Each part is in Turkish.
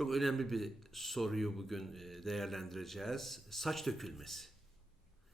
Çok önemli bir soruyu bugün e, değerlendireceğiz. Saç dökülmesi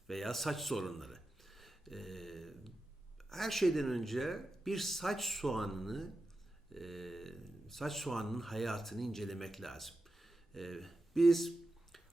veya saç sorunları. E, Her şeyden önce bir saç soğanını, e, saç soğanının hayatını incelemek lazım. Biz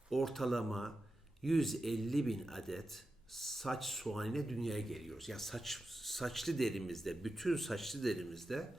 ortalama 150 bin adet saç soğanıyla dünyaya geliyoruz. Yani saç saçlı derimizde, bütün saçlı derimizde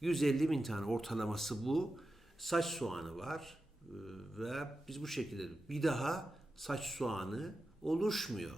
150 bin tane ortalaması bu. Saç soğanı var Ee, ve biz bu şekilde bir daha saç soğanı oluşmuyor.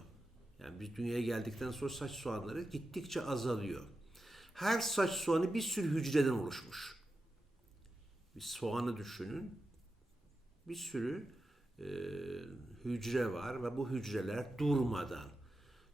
Yani biz dünyaya geldikten sonra saç soğanları gittikçe azalıyor. Her saç soğanı bir sürü hücreden oluşmuş. Bir soğanı düşünün. Bir sürü e, hücre var ve bu hücreler durmadan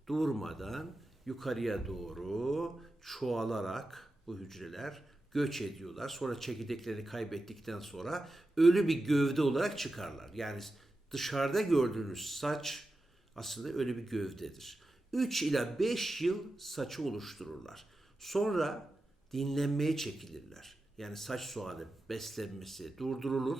durmadan yukarıya doğru çoğalarak bu hücreler göç ediyorlar. Sonra çekirdeklerini kaybettikten sonra ölü bir gövde olarak çıkarlar. Yani dışarıda gördüğünüz saç aslında ölü bir gövdedir. 3 ila 5 yıl saçı oluştururlar. Sonra dinlenmeye çekilirler. Yani saç soğanı beslenmesi durdurulur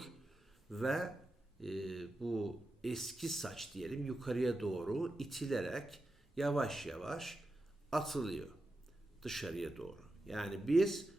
ve e, bu eski saç diyelim yukarıya doğru itilerek yavaş yavaş atılıyor dışarıya doğru. Yani biz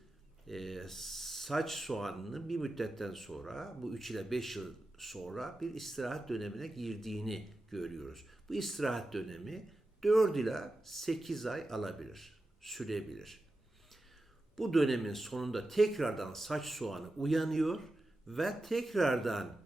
e, saç soğanının bir müddetten sonra bu 3 ile 5 yıl sonra bir istirahat dönemine girdiğini görüyoruz. Bu istirahat dönemi 4 ila 8 ay alabilir, sürebilir. Bu dönemin sonunda tekrardan saç soğanı uyanıyor ve tekrardan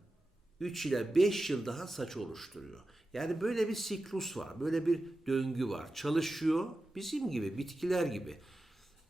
3 ile 5 yıl daha saç oluşturuyor. Yani böyle bir siklus var, böyle bir döngü var. Çalışıyor bizim gibi, bitkiler gibi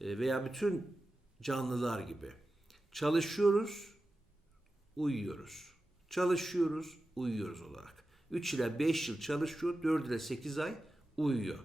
e, veya bütün canlılar gibi. Çalışıyoruz, uyuyoruz. Çalışıyoruz, uyuyoruz olarak. 3 ile 5 yıl çalışıyor, 4 ile 8 ay uyuyor.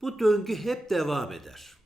Bu döngü hep devam eder.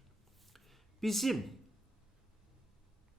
Bizim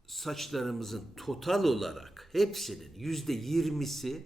saçlarımızın total olarak hepsinin yüzde yirmisi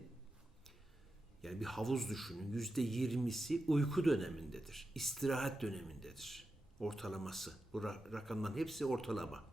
yani bir havuz düşünün yüzde yirmisi uyku dönemindedir. istirahat dönemindedir. Ortalaması. Bu ra- rakamların hepsi ortalama.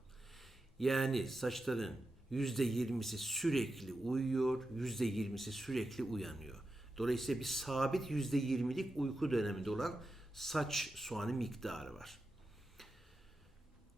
Yani saçların yüzde yirmisi sürekli uyuyor, yüzde yirmisi sürekli uyanıyor. Dolayısıyla bir sabit yüzde yirmilik uyku döneminde olan saç soğanı miktarı var.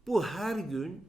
Bu her gün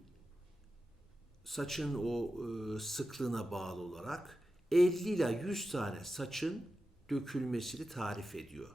saçın o e, sıklığına bağlı olarak 50 ila 100 tane saçın dökülmesini tarif ediyor.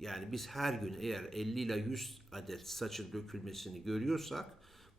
Yani biz her gün eğer 50 ila 100 adet saçın dökülmesini görüyorsak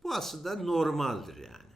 bu aslında normaldir yani.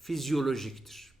Fizyolojiktir.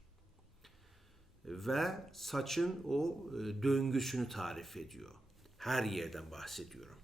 Ve saçın o e, döngüsünü tarif ediyor. Her yerden bahsediyorum.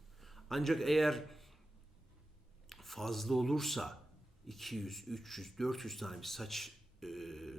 Ancak eğer fazla olursa 200, 300, 400 tane bir saç e,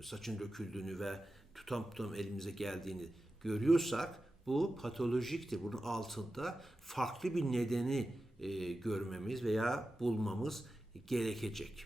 saçın döküldüğünü ve tutam tutam elimize geldiğini görüyorsak bu patolojiktir. Bunun altında farklı bir nedeni e, görmemiz veya bulmamız gerekecek.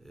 E,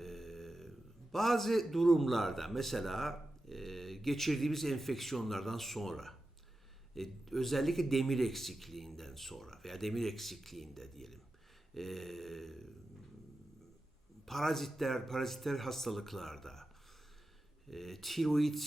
bazı durumlarda mesela e, geçirdiğimiz enfeksiyonlardan sonra e, özellikle demir eksikliğinden sonra veya demir eksikliğinde diyelim e, parazitler, parazitler hastalıklarda, e, tiroid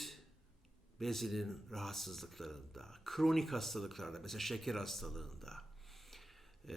bezinin rahatsızlıklarında, kronik hastalıklarda, mesela şeker hastalığında e,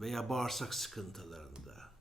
veya bağırsak sıkıntılarında,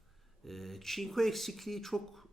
e, çinko eksikliği çok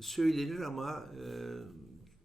söylenir ama e,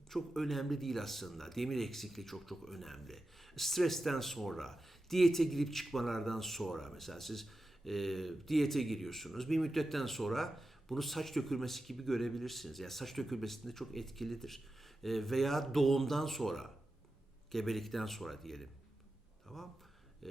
çok önemli değil aslında. Demir eksikliği çok çok önemli. Stresten sonra, diyete girip çıkmalardan sonra mesela siz e, diyete giriyorsunuz. Bir müddetten sonra bunu saç dökülmesi gibi görebilirsiniz. Yani saç dökülmesinde çok etkilidir. E, veya doğumdan sonra, gebelikten sonra diyelim. Tamam. E,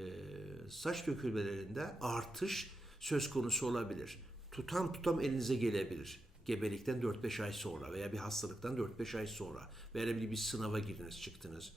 saç dökülmelerinde artış söz konusu olabilir. Tutam tutam elinize gelebilir. Gebelikten 4-5 ay sonra veya bir hastalıktan 4-5 ay sonra veya bir, bir sınava girdiniz çıktınız.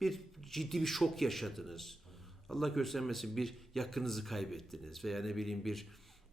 Bir ciddi bir şok yaşadınız. Allah göstermesin bir yakınınızı kaybettiniz veya ne bileyim bir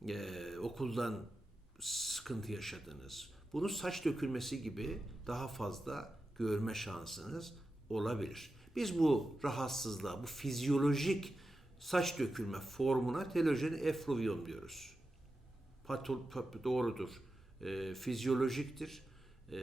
e, okuldan sıkıntı yaşadınız. Bunu saç dökülmesi gibi daha fazla görme şansınız olabilir. Biz bu rahatsızlığa, bu fizyolojik saç dökülme formuna telojen efluvyon diyoruz. Patol, pat- doğrudur. e, fizyolojiktir. E,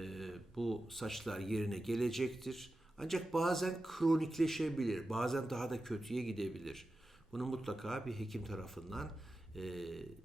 bu saçlar yerine gelecektir. Ancak bazen kronikleşebilir, bazen daha da kötüye gidebilir. Bunu mutlaka bir hekim tarafından e,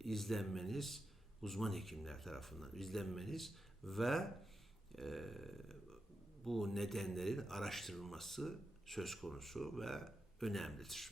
izlenmeniz, uzman hekimler tarafından izlenmeniz ve e, bu nedenlerin araştırılması söz konusu ve önemlidir.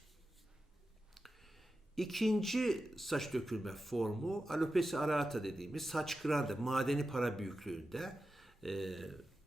İkinci saç dökülme formu alopesi areata dediğimiz saç grande, madeni para büyüklüğünde e,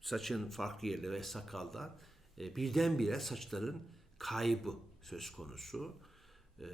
saçın farklı yerleri ve sakalda e, birdenbire saçların kaybı söz konusu. E,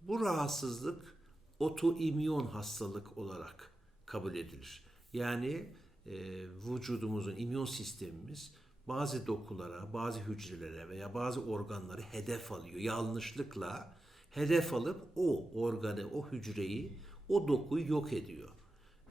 bu rahatsızlık otoimmün hastalık olarak kabul edilir. Yani e, vücudumuzun immün sistemimiz bazı dokulara, bazı hücrelere veya bazı organları hedef alıyor. Yanlışlıkla hedef alıp o organı, o hücreyi, o dokuyu yok ediyor.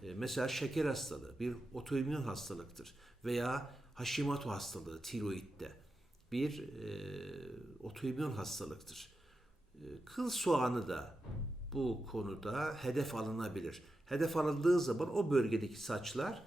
E, mesela şeker hastalığı bir otoimmün hastalıktır veya Hashimoto hastalığı tiroidde bir e, otoimmün hastalıktır. E, kıl soğanı da bu konuda hedef alınabilir. Hedef alındığı zaman o bölgedeki saçlar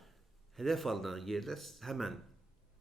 hedef alınan yerde hemen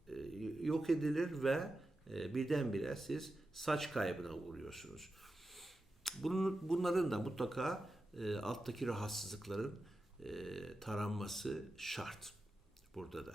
e, yok edilir ve e, birdenbire siz saç kaybına uğruyorsunuz. Bunun, bunların da mutlaka e, alttaki rahatsızlıkların e, taranması şart burada da.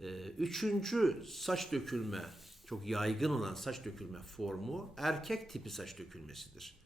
E, üçüncü saç dökülme, çok yaygın olan saç dökülme formu erkek tipi saç dökülmesidir.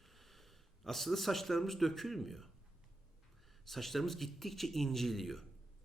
Aslında saçlarımız dökülmüyor. Saçlarımız gittikçe inceliyor,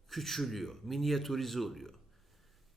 küçülüyor, minyatürize oluyor.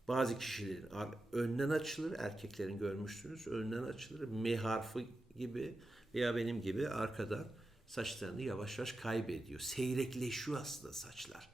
Bazı kişilerin önden açılır, erkeklerin görmüşsünüz, önden açılır, M harfi gibi veya benim gibi arkadan saçlarını yavaş yavaş kaybediyor. Seyrekleşiyor aslında saçlar.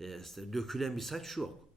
Ee, dökülen bir saç yok.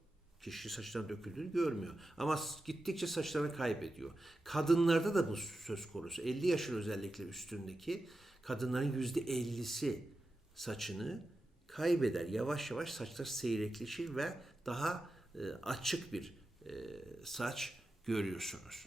Kişi saçtan döküldüğünü görmüyor. Ama gittikçe saçlarını kaybediyor. Kadınlarda da bu söz konusu. 50 yaşın özellikle üstündeki kadınların %50'si saçını kaybeder. Yavaş yavaş saçlar seyrekleşir ve daha e, açık bir e, saç görüyorsunuz.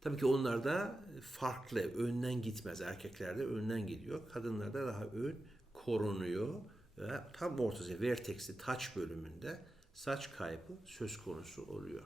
Tabii ki onlarda farklı, önden gitmez. Erkeklerde önden gidiyor. Kadınlarda daha ön korunuyor ve tam ortası vertex'i taç bölümünde saç kaybı söz konusu oluyor.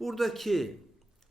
Buradaki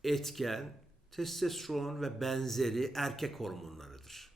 etken testosteron ve benzeri erkek hormonlarıdır.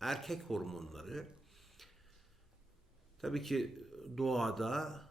Erkek hormonları tabii ki doğada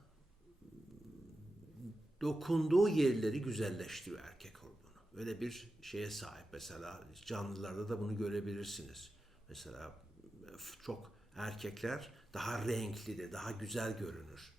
dokunduğu yerleri güzelleştiriyor erkek hormonu. Öyle bir şeye sahip mesela canlılarda da bunu görebilirsiniz. Mesela çok erkekler daha renkli de daha güzel görünür.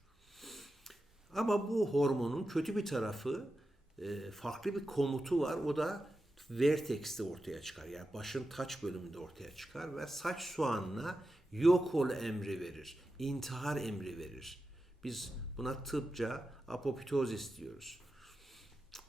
Ama bu hormonun kötü bir tarafı e, farklı bir komutu var. O da vertex'te ortaya çıkar. Yani başın taç bölümünde ortaya çıkar ve saç soğanına yok ol emri verir. intihar emri verir. Biz buna tıpça apoptozis diyoruz.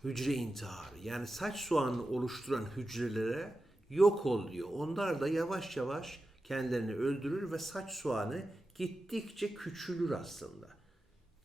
Hücre intiharı. Yani saç soğanını oluşturan hücrelere yok ol diyor. Onlar da yavaş yavaş kendilerini öldürür ve saç soğanı gittikçe küçülür aslında.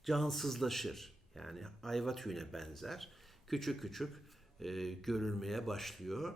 Cansızlaşır. Yani ayva tüyüne benzer. Küçük küçük e, görülmeye başlıyor.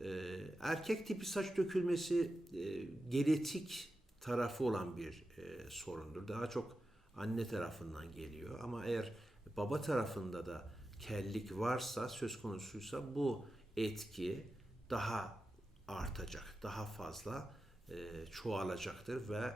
E, erkek tipi saç dökülmesi e, genetik tarafı olan bir e, sorundur. Daha çok anne tarafından geliyor. Ama eğer baba tarafında da kellik varsa söz konusuysa bu etki daha artacak, daha fazla e, çoğalacaktır ve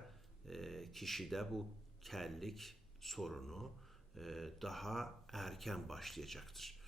e, kişide bu kellik sorunu e, daha erken başlayacaktır.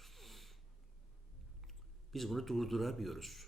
Biz bunu durduramıyoruz.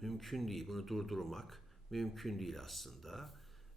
Mümkün değil. Bunu durdurmak mümkün değil aslında.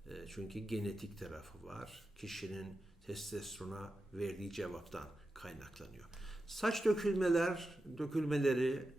E, çünkü genetik tarafı var. Kişinin testosterona verdiği cevaptan kaynaklanıyor. Saç dökülmeler, dökülmeleri,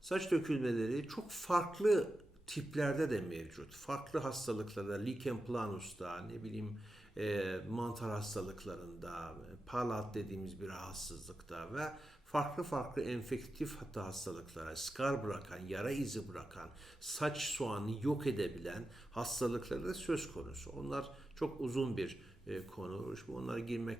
saç dökülmeleri çok farklı tiplerde de mevcut. Farklı hastalıklarda, lichen planus'ta, ne bileyim e, mantar hastalıklarında, palat dediğimiz bir rahatsızlıkta ve farklı farklı enfektif hatta hastalıklara, skar bırakan, yara izi bırakan, saç soğanı yok edebilen hastalıklarda söz konusu. Onlar çok uzun bir e, konu. Onlara girmek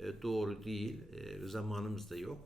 e, doğru değil. E, zamanımız da yok.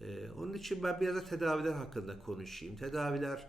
E, onun için ben biraz da tedaviler hakkında konuşayım. Tedaviler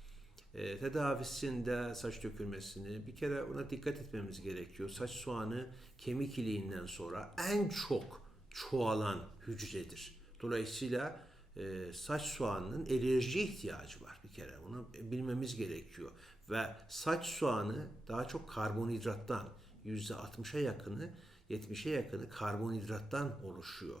E, tedavisinde saç dökülmesini bir kere ona dikkat etmemiz gerekiyor. Saç soğanı kemik iliğinden sonra en çok çoğalan hücredir. Dolayısıyla e, saç soğanının enerjiye ihtiyacı var bir kere. Onu bilmemiz gerekiyor. Ve saç soğanı daha çok karbonhidrattan %60'a yakını 70'e yakını karbonhidrattan oluşuyor.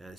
Yani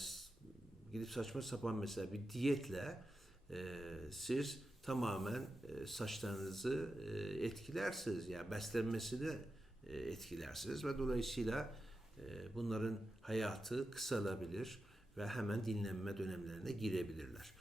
gidip saçma sapan mesela bir diyetle e, siz tamamen e, saçlarınızı e, etkilersiniz. Yani beslenmesini e, etkilersiniz ve dolayısıyla e, bunların hayatı kısalabilir ve hemen dinlenme dönemlerine girebilirler.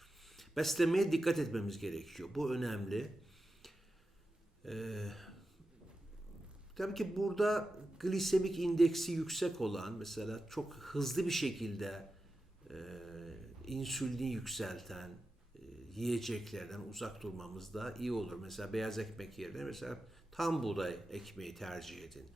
Beslenmeye dikkat etmemiz gerekiyor. Bu önemli. Ee, tabii ki burada glisemik indeksi yüksek olan mesela çok hızlı bir şekilde e, insülini yükselten yiyeceklerden uzak durmamız da iyi olur. Mesela beyaz ekmek yerine mesela tam buğday ekmeği tercih edin.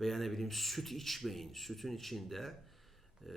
Veya ne bileyim süt içmeyin. Sütün içinde e,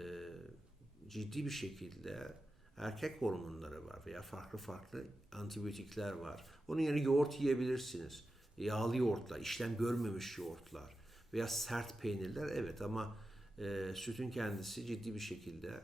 ciddi bir şekilde erkek hormonları var veya farklı farklı antibiyotikler var. Onun yerine yoğurt yiyebilirsiniz. Yağlı yoğurtlar, işlem görmemiş yoğurtlar veya sert peynirler evet ama e, sütün kendisi ciddi bir şekilde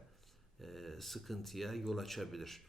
e, sıkıntıya yol açabilir.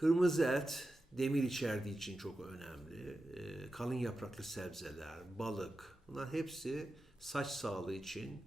Kırmızı et demir içerdiği için çok önemli. E, kalın yapraklı sebzeler, balık bunlar hepsi saç sağlığı için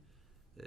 e,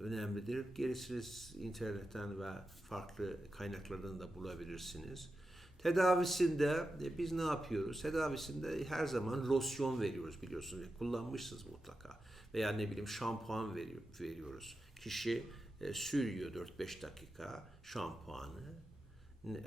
önemlidir. Gerisini internetten ve farklı kaynaklardan da bulabilirsiniz. Tedavisinde e, biz ne yapıyoruz? Tedavisinde her zaman losyon veriyoruz biliyorsunuz. Kullanmışsınız mutlaka. Veya ne bileyim şampuan veriyor, veriyoruz. Kişi e, sürüyor 4-5 dakika şampuanı.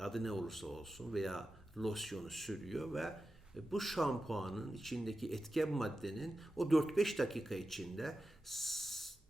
Adı ne olursa olsun veya losyonu sürüyor ve e, bu şampuanın içindeki etken maddenin o 4-5 dakika içinde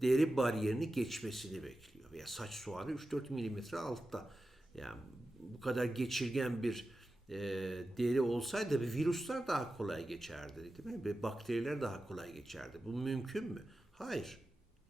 deri bariyerini geçmesini bekliyor. Veya saç soğanı 3-4 milimetre altta. Yani bu kadar geçirgen bir e, deri olsaydı bir virüsler daha kolay geçerdi değil mi? Ve bakteriler daha kolay geçerdi. Bu mümkün mü? Hayır.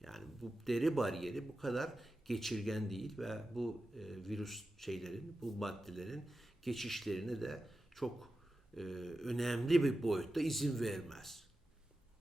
Yani bu deri bariyeri bu kadar geçirgen değil ve bu e, virüs şeylerin, bu maddelerin geçişlerine de çok e, önemli bir boyutta izin vermez.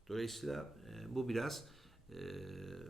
Dolayısıyla e, bu biraz e,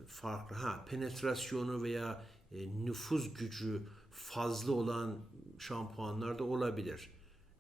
farklı. Ha penetrasyonu veya e, nüfuz gücü fazla olan şampuanlar da olabilir.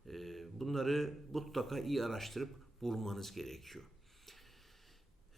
E, bunları mutlaka iyi araştırıp bulmanız gerekiyor.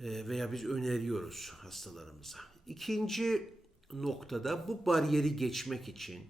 E, veya biz öneriyoruz hastalarımıza. İkinci noktada bu bariyeri geçmek için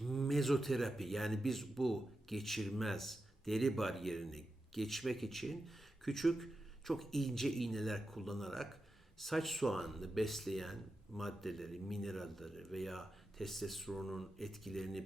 mezoterapi yani biz bu geçirmez deri bariyerini geçmek için küçük çok ince iğneler kullanarak saç soğanını besleyen maddeleri, mineralleri veya testosteronun etkilerini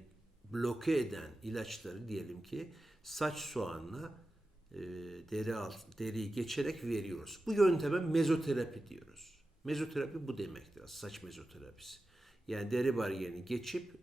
bloke eden ilaçları diyelim ki saç soğanına e, deri alt, deriyi geçerek veriyoruz. Bu yönteme mezoterapi diyoruz. Mezoterapi bu demektir. Saç mezoterapisi. Yani deri bariyerini geçip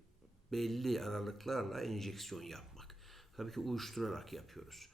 belli aralıklarla enjeksiyon yapmak. Tabii ki uyuşturarak yapıyoruz.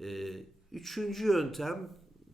Ee, üçüncü yöntem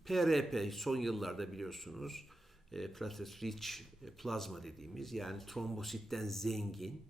PRP son yıllarda biliyorsunuz e, platelet rich plazma dediğimiz yani trombositten zengin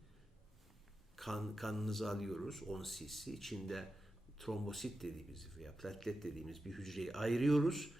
kan kanınızı alıyoruz 10 cc içinde trombosit dediğimiz veya platelet dediğimiz bir hücreyi ayırıyoruz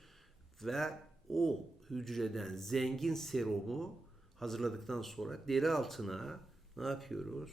ve o hücreden zengin serumu hazırladıktan sonra deri altına ne yapıyoruz?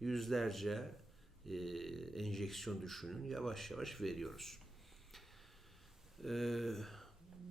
Yüzlerce e, enjeksiyon düşünün yavaş yavaş veriyoruz. Ee,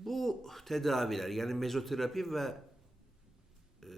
bu tedaviler yani mezoterapi ve e,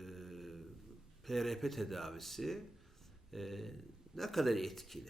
PRP tedavisi e, ne kadar etkili?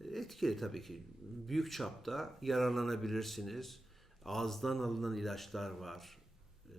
E, Etkili tabii ki. Büyük çapta yararlanabilirsiniz. Ağızdan alınan ilaçlar var.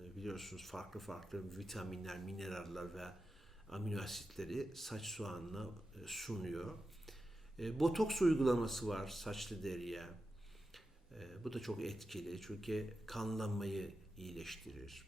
E, biliyorsunuz farklı farklı vitaminler, mineraller ve amino asitleri saç soğanına e, sunuyor. E, botoks uygulaması var saçlı deriye. E, bu da çok etkili çünkü kanlanmayı iyileştirir.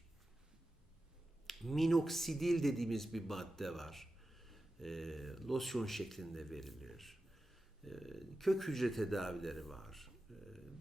Minoksidil dediğimiz bir madde var. Losyon şeklinde verilir. Kök hücre tedavileri var.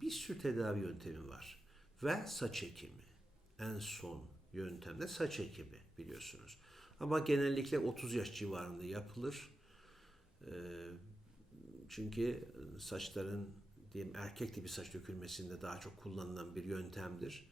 Bir sürü tedavi yöntemi var. Ve saç ekimi. En son yöntemde saç ekimi biliyorsunuz. Ama genellikle 30 yaş civarında yapılır. E, çünkü saçların diyelim erkek tipi saç dökülmesinde daha çok kullanılan bir yöntemdir.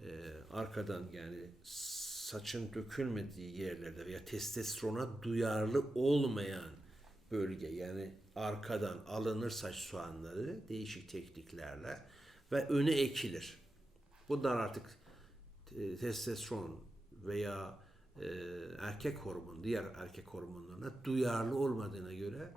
E, arkadan yani saçın dökülmediği yerlerde veya testosterona duyarlı olmayan bölge yani arkadan alınır saç soğanları değişik tekniklerle ve öne ekilir. Bunlar artık testosteron veya e, erkek hormonu, diğer erkek hormonlarına duyarlı olmadığına göre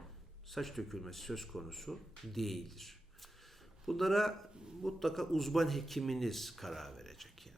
saç dökülmesi söz konusu değildir. Bunlara mutlaka uzman hekiminiz karar verecek yani.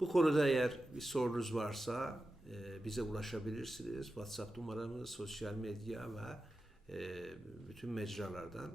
Bu konuda eğer bir sorunuz varsa e, bize ulaşabilirsiniz. WhatsApp numaramız, sosyal medya ve e, bütün mecralardan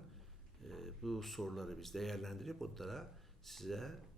e, bu soruları biz değerlendirip onlara size e,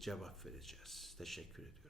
cevap vereceğiz. Teşekkür ediyorum.